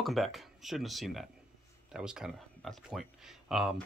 welcome back. Shouldn't have seen that. That was kind of not the point. Um,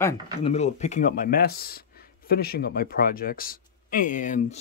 I'm in the middle of picking up my mess, finishing up my projects, and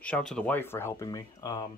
shout out to the wife for helping me. Um,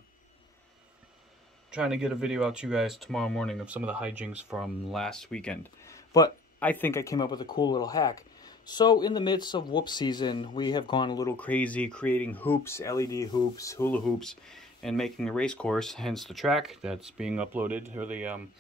trying to get a video out to you guys tomorrow morning of some of the hijinks from last weekend. But I think I came up with a cool little hack. So in the midst of whoop season, we have gone a little crazy creating hoops, LED hoops, hula hoops, and making the race course, hence the track that's being uploaded, or the, um,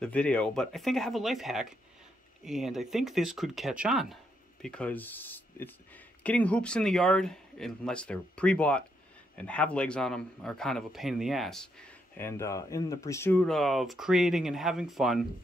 the video. But I think I have a life hack, and I think this could catch on, because it's getting hoops in the yard, unless they're pre-bought and have legs on them, are kind of a pain in the ass. And uh, in the pursuit of creating and having fun,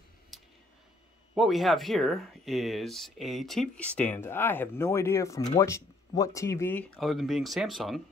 what we have here is a TV stand. I have no idea from what what TV, other than being Samsung,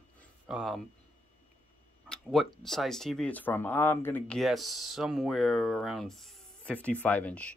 um, what size TV it's from. I'm going to guess somewhere around 55 inch.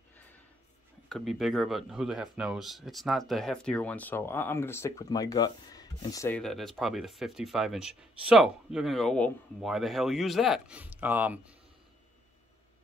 It could be bigger, but who the heck knows. It's not the heftier one, so I'm going to stick with my gut and say that it's probably the 55 inch. So, you're going to go, well, why the hell use that? Um,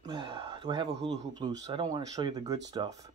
do I have a hula hoop loose? I don't want to show you the good stuff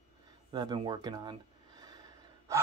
that I've been working on.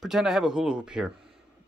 Pretend I have a hula hoop here,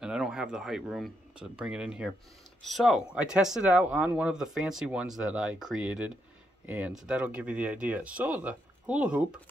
and I don't have the height room to bring it in here. So, I tested out on one of the fancy ones that I created, and that'll give you the idea. So, the hula hoop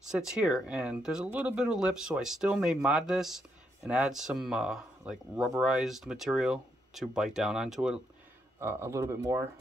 sits here, and there's a little bit of lip, so I still may mod this and add some uh, like rubberized material to bite down onto it uh, a little bit more.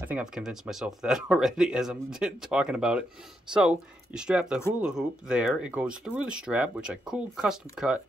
I think I've convinced myself that already as I'm talking about it. So you strap the hula hoop there. It goes through the strap, which I cool custom cut.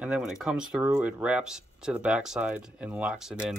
And then when it comes through, it wraps to the backside and locks it in.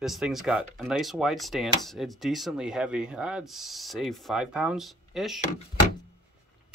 This thing's got a nice wide stance. It's decently heavy. I'd say five pounds-ish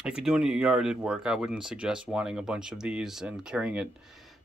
if you're doing it in your yard, work. I wouldn't suggest wanting a bunch of these and carrying it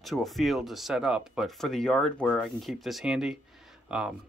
to a field to set up. But for the yard where I can keep this handy, um,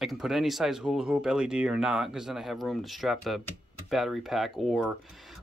I can put any size hula hoop, LED or not, because then I have room to strap the battery pack or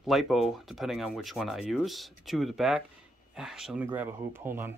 LiPo, depending on which one I use, to the back. Actually, let me grab a hoop. Hold on.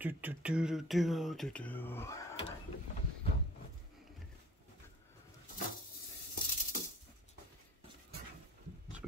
Do, do, do, do, do, do, do.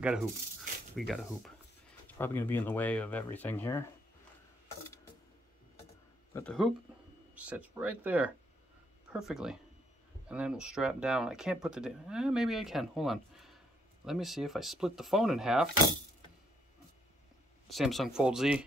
got a hoop. We got a hoop. It's probably going to be in the way of everything here. But the hoop sits right there perfectly. And then we'll strap down. I can't put the... Eh, maybe I can. Hold on. Let me see if I split the phone in half. Samsung Fold Z.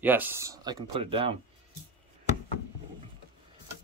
Yes, I can put it down.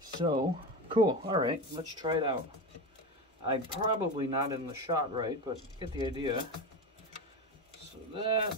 So, cool. All right, let's try it out. I'm probably not in the shot right, but get the idea So that.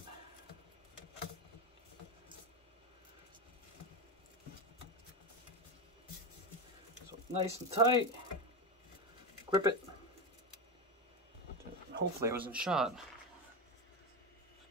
So nice and tight. Grip it. Hopefully I wasn't shot.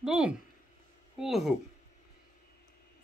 Boom! Hula hoop.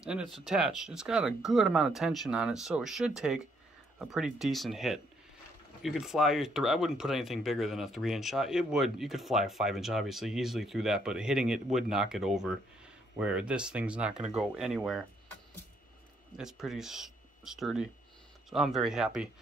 And it's attached. It's got a good amount of tension on it, so it should take a pretty decent hit you could fly your three, I wouldn't put anything bigger than a three inch shot. It would you could fly a five inch obviously easily through that, but hitting it would knock it over. Where this thing's not going to go anywhere. It's pretty sturdy, so I'm very happy.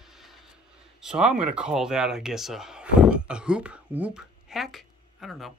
So I'm going to call that I guess a a hoop whoop hack. I don't know,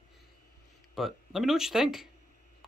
but let me know what you think.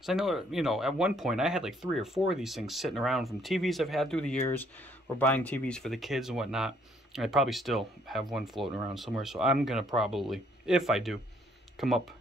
Because I know, you know, at one point I had like three or four of these things sitting around from TVs I've had through the years or buying TVs for the kids and whatnot. And I probably still have one floating around somewhere, so I'm going to probably, if I do, come up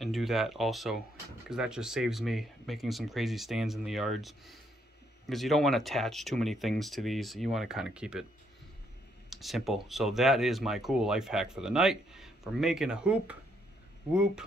and do that also, because that just saves me making some crazy stands in the yards. Because you don't want to attach too many things to these. You want to kind of keep it simple. So that is my cool life hack for the night. For making a hoop, whoop,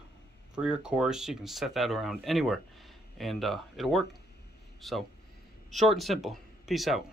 for your course. You can set that around anywhere, and uh, it'll work. So, short and simple. Peace out.